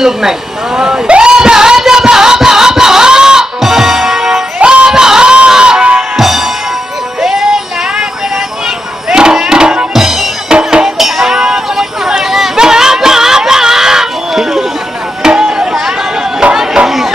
কাজের লোক নাই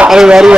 আরে বাড়ি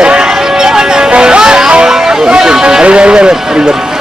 আরে বাড়ি আরে বাড়ি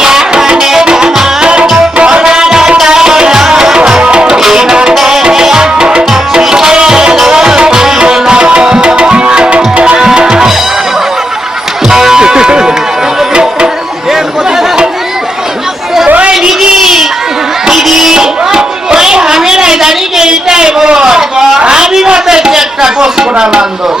একটা বস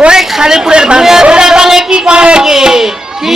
ওই খালিপুরের ভাষা কি করে গে? কি?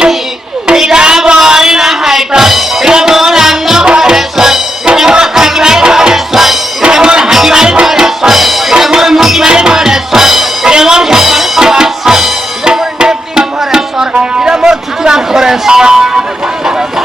এটা বল না হাইটা এটা মোর আঙ্গ ঘরে সয় এটা মোর হাকিবাই ঘরে সয় এটা মোর হাকিবাই ঘরে সয় এটা মোর মুকিবাই ঘরে সয় এটা মোর হেপার সয়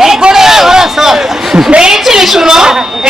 এই করে এই ছেলে শুনো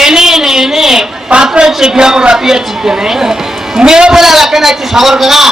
এনে এনে এনে পাত্র বিয়া করা চিনতে নেই মেয়ে বলে রাখে না একটু সবর কাকা?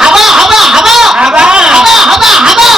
হাবা হাবা হাবা! হাবা। হাবা হাবা হাবা!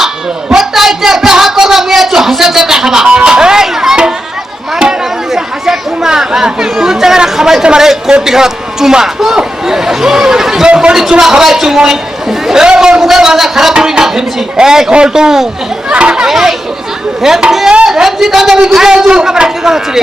বটাই যে বেহা করবা মেয়ে একটু হাসা চেপে হাবা মানে খাবাই তোমার এই কোটি খাওয়া চুমা? তোর কোটি চুমা খাবাই চুমই। এ তোর মুখে মাথা খারাপ করি না ভেবছি। এই খোল তুই ভেমছি কাজ আমি বুঝে আছো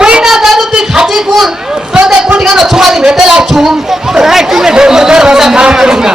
ওই না জানো তুই খাচি কোন তোদের কোটি কানা চুমা দি ভেটে লাগছু এই তুমি মুখের ভাষা খারাপ করি না।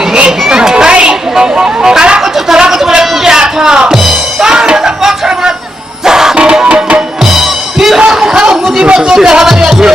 ভাই কারা কত তারা কত বলে পুজে আছো। তাহলে তো পছর বলে কি মোর মুখানো মুদিব তোর হাবারি আছে।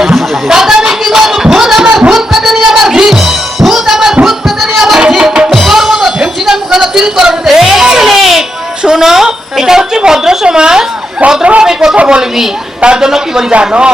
ভদ্র সমাজ, ভদ্রভাবে কথা বলবি। তার জন্য কি বলি জানো?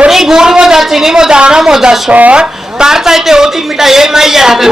ওরে গুড় মজা, চিনি মজা, আনা মজা সর। তার চাইতে অধিক মিটা এই মাইয়ের হাতে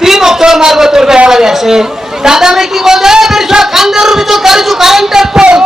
তুই বছর মারবো তোর বেহালারি আছে দাদা, আমি কি বলছে বেশ কান্দার ভিতর কারিছু কারেন্টের পোল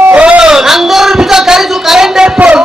আন্দরের ভিতর কারিছু কারেন্টের পোল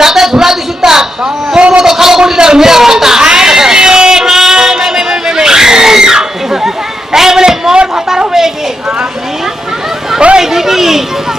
তাতে ঝুলা দিছু তা তোর মতো খালো কোটিটার মেয়ে কথা এই বলে মোর ভাতার হবে কি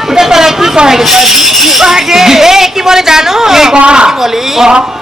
এটা তোরা কি কয়? কি বলে জানো?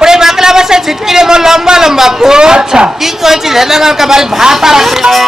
ওরে বাংলা ভাষা ঝিটকিরে মোর লম্বা লম্বা কো আচ্ছা। কি কইছি হেনা আমার কাবারে? ভাতার আছে।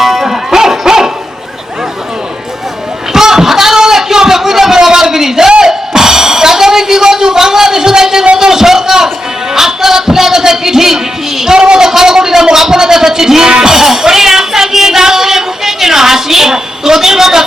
ভাতার হলে কি হবে? বুঝতে পারো আমার গিরি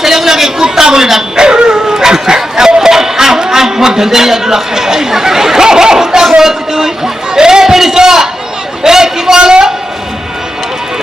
ছেলেগুলোকে কুত্তা বলে ডাকি।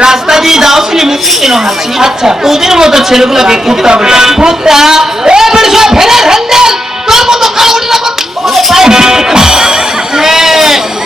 রাস্তা দিয়ে যাও ছেলে মুখে কেন হাসি আচ্ছা। তোদের মতো ছেলেগুলোকে কুত্তা বলে ডাকি। ভূতটা এ বেরিস ফেরে হ্যান্ডেল তোর মতো খালো কোটিটা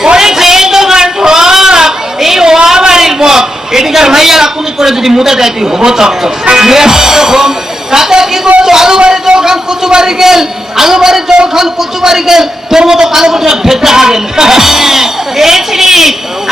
ওরে যেই তো গান্ঠক, এই ওয়া বাড়ির বক, এদিকার ভাইয়ারা কুনি করে যদি মুদে দেয় তুই হব চকচক রাতে কি করছ? আলু বাড়ি জল খান কচু বাড়ি গেল। আলু বাড়ি জল খান কচু বাড়ি গেল। তোর মতো কালো কোটিটা ভেটে হাগেল হ্যাঁ, এই ছেলে,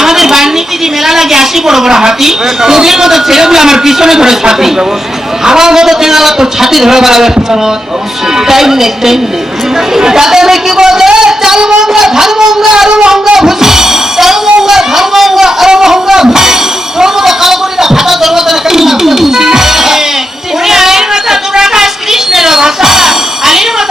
আমাদের বান্নিতে যে মেলা লাগে আসি বড় বড় হাতি? তোদের মতো ছেলেগুলো আমার পিছনে ধরে ছাতি। আমার মতো চেনালা তোর ছাতি ধরে বেড়াবে টাইম নেই টাইম নেই। তাতে আমি কি বলছে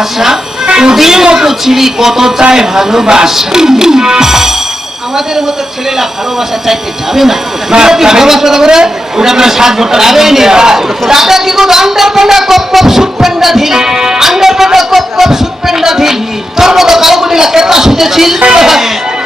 ভাষা তোদের মতো ছিলি কত চায় ভালোবাসা? আমাদের মতো ছেলেরা ভালোবাসা চাইতে যাবে না। না, কি যাবে না। ভালোবাসা দেবো? ওটা তো সাত ভোটটা যাবেই দাদা কি গো আন্ডার পেন্ডা কপ কপ সুট পেন্ডা ঢিল? আন্ডার পেন্ডা কপ কপ সুট পেন্ডা ঢিল? তোর মতো কালো কুটিলা কেতা সুতেছিল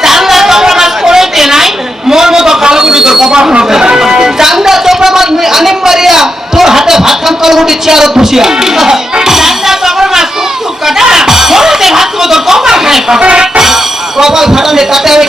চান্দা চপড়া মাছ করেতে নাই মোর মতো তোর কপাল হতে চান্দা চোপড়া মাছ মুই মারিয়া তোর হাতে ভাত খাম কালো কুটি চেয়ারত বসিয়া।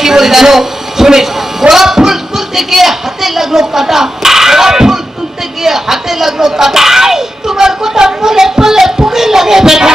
কি বলি জানো? শুনিস গোলাপ ফুল তুলতে গিয়ে হাতে লাগল কাটা। গোলাপ ফুল তুলতে গিয়ে হাতে লাগল কাটা। তোমার কথা বলে বলে পুকে লাগে বেটা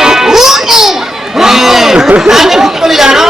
আমি ভুল করে জানো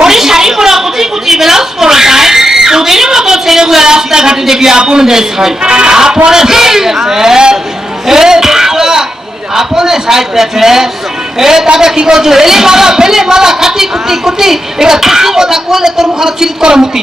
ওরে শাড়ি পরা কুচি কুচি ব্লাউজ পরা যায় তোদের মতো ছেলেগুলো রাস্তাঘাটে দেখি আপন দেশ হয়। আপনে আপনে সাইতেছে এ দাদা কি করছ? এলি মালা ফেলে মালা কাটি কুটি কুটি এবার কিছু কথা কইলে তোর মুখে চিল করে মুতি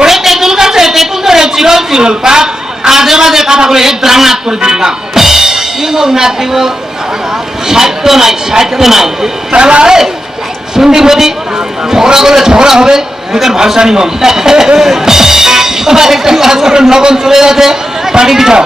ওরে তেঁতুল কাছে তেঁতুল ধরে চিরল চিরল পাক আজে বাজে কথা বলে এক করে দিলাম দিব না দিব সাহিত্য নাই সাহিত্য নাই তাহলে আরে ঝগড়া করলে ঝগড়া হবে ভাষা নিয়ম একটা কাজ করে নগন চলে গেছে পার্টি দিছাও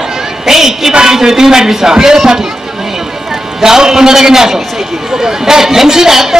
এই কি পাটি তুই তুই পাটি বিসা বিয়ের পার্টি যাও অন্যটাকে নিয়ে আসো না এত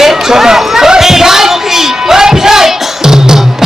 এ ছোট। ওই ভাই ওই বিশাল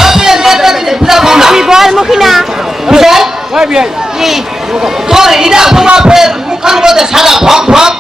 আপনি নেতা দিতে বুঝা না। আমি বরমুখী না বিশাল কি তোর ইডা তোমার ফের মুখান মধ্যে সাদা ভক ভক।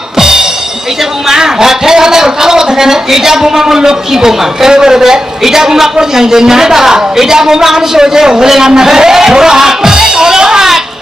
এইটা বোমা? হ্যাঁ ঠেই হাতে কালো কথা কেন? এইটা বোমা আমার লক্ষ্মী বোমা। কেন করে দে? এটা বোমা করে জানি না। এটা? এটা বোমা ওই যে হলে রান্না বড় হাত।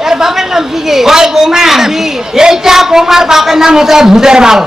এর বাবার নাম কি গে? ওই বোমা। কি? এইটা বোমার বাপের নাম হচ্ছে ভূতের বাল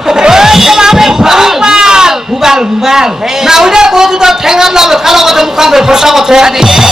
ভুবাল ভুবাল না ওইটা কত তো ঠেঙ্গান লাবে কালো কথা মুখান ধরে ফসা কথা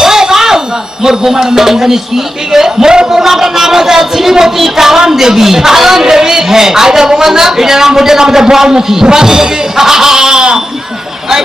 ওই বাউ মোর বোমার নাম জানিস কি ঠিক আছে মোর বোমাটার নাম হচ্ছে শ্রীমতী কালাম দেবী আনন্দ দেবী হ্যাঁ। আইটা বোমার নাম এটার নাম ওটার নাম হচ্ছে বলমুখী বাস দেবী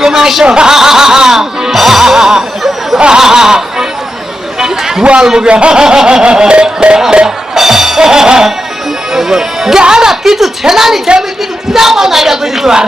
বোমা এসো গোয়াল মুখে গাড়া কিছু ছেনা নি আমি কিছু পুরা পাও না এটা কইছি তো আর